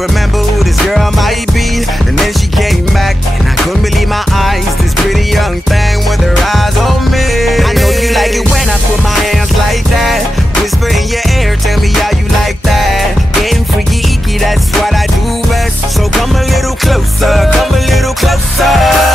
remember who this girl might be. And then she came back and I couldn't believe my eyes. This pretty young thing with her eyes on me. I know you like it when I put my hands like that. Whisper in your ear, tell me how you like that. Getting freaky, icky, that's what I do best. So come a little closer, come a little closer.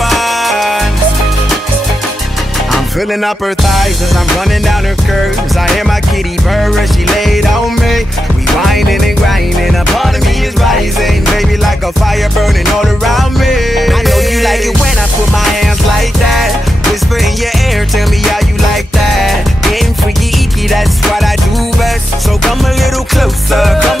Filling up her thighs as I'm running down her curves. I hear my kitty purr as she laid on me. We whining and grinding, a part of me is rising. Baby, like a fire burning all around me. I know you like it when I put my hands like that. Whisper in your ear, tell me how you like that. Getting freaky, icky, that's what I do best. So come a little closer, come